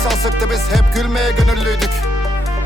isyan sıktı biz hep gülmeye gönüllüydük.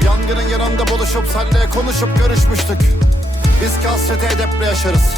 Yangının yanında buluşup senle konuşup görüşmüştük. Biz ki edeple yaşarız.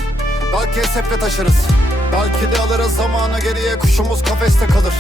Belki esefle taşırız. Belki de alırız zamanı geriye kuşumuz kafeste kalır.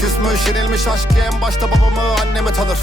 Küsmüş yenilmiş aşkı en başta babamı annemi tanır.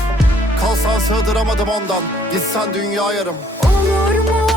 Kalsan sığdıramadım ondan Gitsen dünya yarım. Olur mu?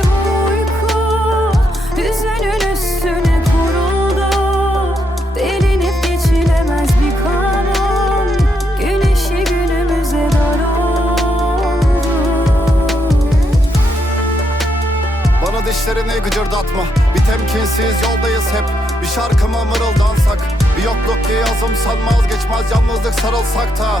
Dişlerini gıcırdatma. Bir temkinsiz yoldayız hep. Bir şarkıma mırıldansak. Bir yokluk ki yazım sanmaz geçmez Yalnızlık sarılsak da.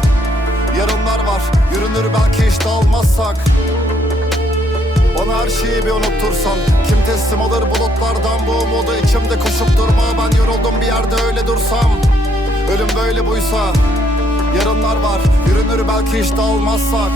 Yarınlar var. Yürünür belki hiç dağılmazsak Bana her şeyi bir unuttursan. Kim teslim alır bulutlardan? Bu umudu içimde koşup durma. Ben yoruldum bir yerde öyle dursam. Ölüm böyle buysa. Yarınlar var. Yürünür belki hiç dağılmazsak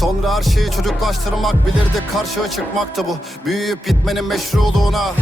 Sonra her şeyi çocuklaştırmak bilirdik karşıya çıkmaktı bu. Büyüyüp gitmenin meşruluğuna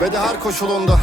Ve de her koşulunda.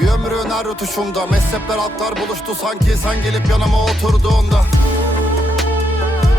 Bir ömrün her rutuşunda Mezhepler halklar buluştu sanki. Sen gelip yanıma oturduğunda.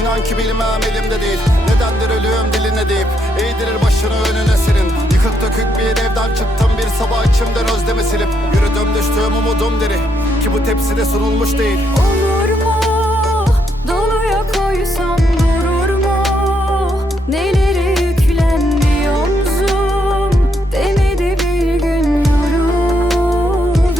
İnan ki bilmem elimde değil. Nedendir ölüyorum diline deyip Eğdirir başını önüne senin. Yıkık dökük bir evden çıktım bir sabah içimden özlemi silip. Yürüdüm düştüğüm umudum deri Ki bu tepside sunulmuş değil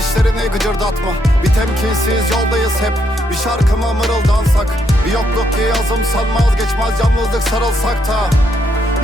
dişlerini gıcırdatma. Bir temkinsiz yoldayız hep. Bir şarkıma mırıldansak. Bir yokluk yazım sanmaz geçmez Yalnızlık sarılsak da.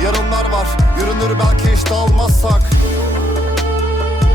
Yarınlar var yürünür belki hiç dağılmazsak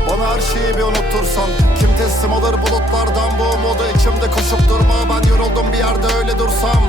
Bana her şeyi bir unuttursan. Kim teslim alır bulutlardan bu umudu? İçimde koşup durma Ben yoruldum bir yerde öyle dursam.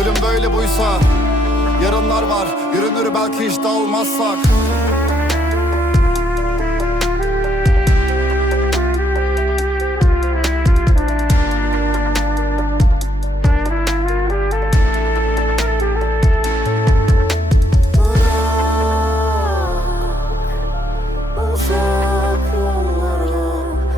Ölüm böyle buysa Yarınlar var yürünür belki hiç dağılmazsak